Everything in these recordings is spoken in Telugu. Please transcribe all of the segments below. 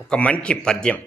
ఒక మంచి పద్యం.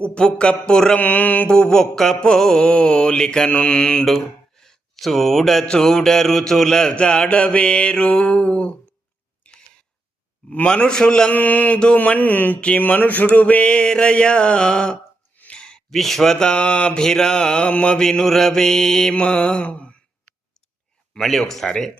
ఉప్పు కప్పురంబు ఒక్క పోలిక నుండు చూడ చూడ రుచుల జాడవేరు మనుషులందు మంచి మనుషుడు వేరయా? విశ్వదాభిరామ వినురవేమ? మళ్ళీ ఒకసారి.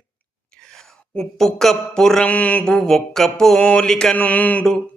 ఉప్పు కప్పురంబు ఒక్క పోలిక నుండు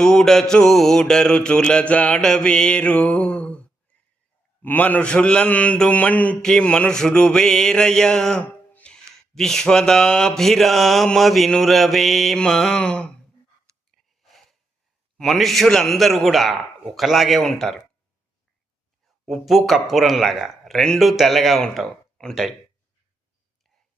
చూడ చూడరుచుల జాడవేరు మనుషులందు మంచి మనుషుడు వేరయ. విశ్వదాభిరామ వినురవేమ. మనుష్యులందరూ కూడా ఒకలాగే ఉంటారు. ఉప్పు కప్పూరంలాగా రెండు తెల్లగా ఉంటావు ఉంటాయి.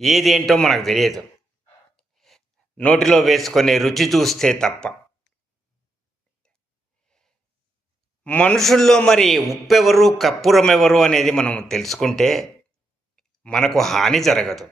ఏదేంటో మనకు తెలియదు. నోటిలో వేసుకునే రుచి చూస్తే తప్ప. మనుషుల్లో మరి ఉప్పెవరు కప్పురమెవరు అనేది మనం తెలుసుకుంటే మనకు హాని జరగదు.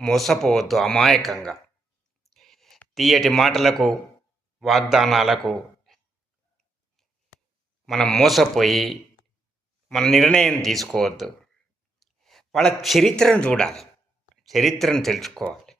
మోసపోవద్దు అమాయకంగా. తీయటి మాటలకు వాగ్దానాలకు మనం మోసపోయి మన నిర్ణయం తీసుకోవద్దు. వాళ్ళ చరిత్రను చూడాలి. చరిత్రను తెలుసుకోవాలి.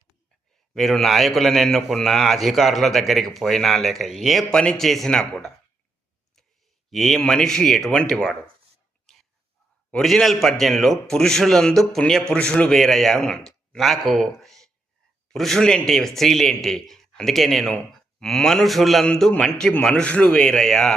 మీరు నాయకులను ఎన్నుకున్నా అధికారుల దగ్గరికి పోయినా లేక ఏ పని చేసినా కూడా ఏ మనిషి ఎటువంటి వాడు ఒరిజినల్ పద్యంలో పురుషులందు పుణ్య పురుషులు వేరయ్యా అని ఉంది. నాకు పురుషులేంటి స్త్రీలేంటి? అందుకే నేను మనుషులందు మంచి మనుషులు వేరయ్యా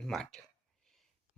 అన్నమాట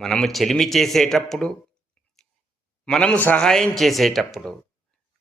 మనము చెలిమి చేసేటప్పుడు మనము సహాయం చేసేటప్పుడు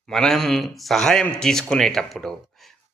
మనం సహాయం తీసుకునేటప్పుడు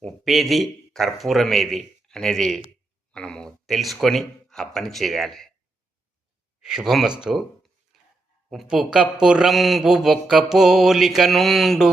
ఉప్పేది కర్పూరమేది అనేది మనము తెలుసుకొని ఆ పని చేయాలి. శుభమస్తు. ఉప్పు కప్పు రంగు ఒక్క పోలిక నుండు